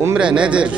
Umre nedir?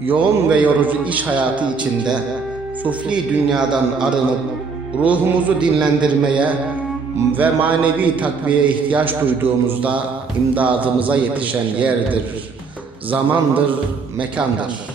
Yoğun ve yorucu iş hayatı içinde sufli dünyadan arınıp ruhumuzu dinlendirmeye ve manevi takviye ihtiyaç duyduğumuzda imdadımıza yetişen yerdir, zamandır, mekandır.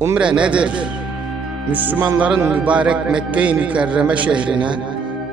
Umre nedir? Müslümanların mübarek Mekke-i Mükerreme şehrine,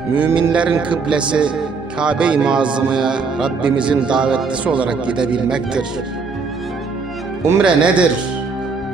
müminlerin kıblesi Kabe-i Muazzama'ya Rabbimizin davetlisi olarak gidebilmektir. Umre nedir?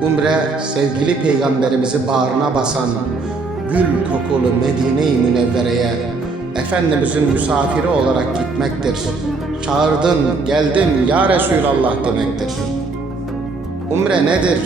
Umre sevgili peygamberimizi bağrına basan gül kokulu Medine-i Münevvere'ye Efendimizin misafiri olarak gitmektir. Çağırdın, geldim ya Resulallah demektir. Umre nedir?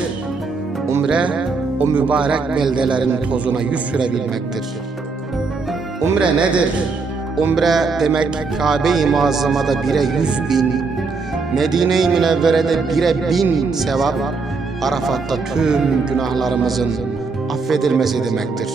Umre o mübarek beldelerin tozuna yüz sürebilmektir. Umre nedir? Umre demek Kabe-i Muazzama'da bire yüz bin, Medine-i Münevvere'de bire bin sevap, Arafat'ta tüm günahlarımızın affedilmesi demektir.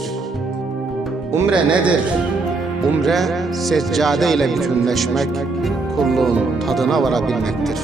Umre nedir? Umre seccade ile bütünleşmek, kulluğun tadına varabilmektir.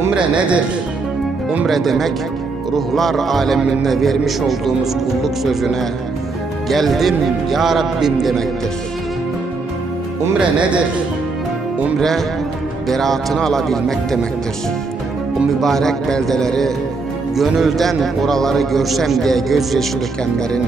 Umre nedir? Umre demek ruhlar aleminde vermiş olduğumuz kulluk sözüne geldim ya Rabbim demektir. Umre nedir? Umre beraatını alabilmek demektir. O mübarek beldeleri gönülden oraları görsem diye gözyaşı dökenlerin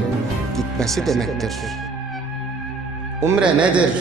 gitmesi demektir. Umre nedir?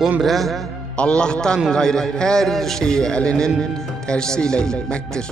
Umre Allah'tan gayrı her şeyi elinin tersiyle itmektir.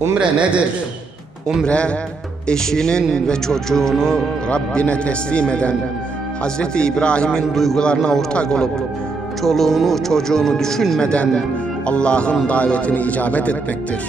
Umre nedir? Umre eşinin ve çocuğunu Rabbine teslim eden Hazreti İbrahim'in duygularına ortak olup çoluğunu çocuğunu düşünmeden Allah'ın davetini icabet etmektir.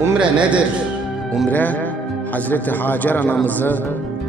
Umre nedir? Umre Hazreti Hacer anamızı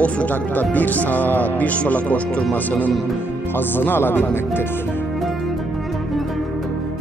o sıcakta bir sağa bir sola koşturmasının hazzını alabilmektir.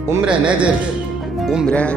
Umre nedir? Umre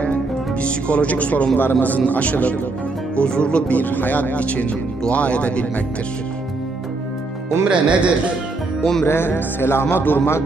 psikolojik sorunlarımızın aşılıp huzurlu bir hayat için dua edebilmektir. Umre nedir? Umre selama durmak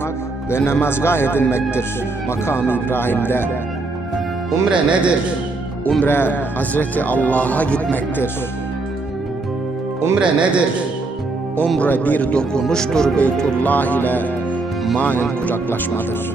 ve namazgah edinmektir makam İbrahim'de. Umre nedir? Umre Hazreti Allah'a gitmektir. Umre nedir? Umre bir dokunuştur Beytullah ile manen kucaklaşmadır.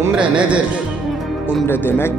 Umre nedir? Umre demek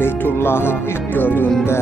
Beytullah'ı ilk gördüğünde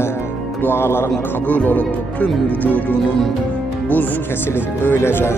duaların kabul olup tüm vücudunun buz kesilip böylece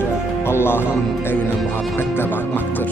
Allah'ın evine muhabbetle bakmaktır.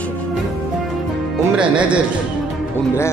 Umre nedir? Umre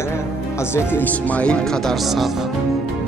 Hz. İsmail kadar saf,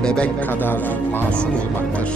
bebek kadar masum olmaktır.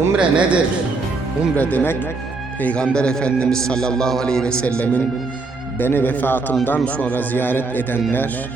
Umre nedir? Umre demek Peygamber Efendimiz sallallahu aleyhi ve sellemin beni vefatımdan sonra ziyaret edenler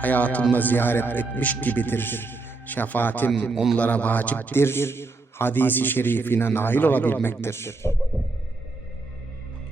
hayatımda ziyaret etmiş gibidir. Şefaatim onlara vaciptir. Hadisi şerifine nail olabilmektir.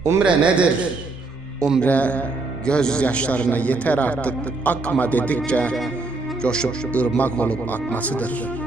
Umre nedir? Umre gözyaşlarına yeter artık akma dedikçe coşup ırmak olup akmasıdır.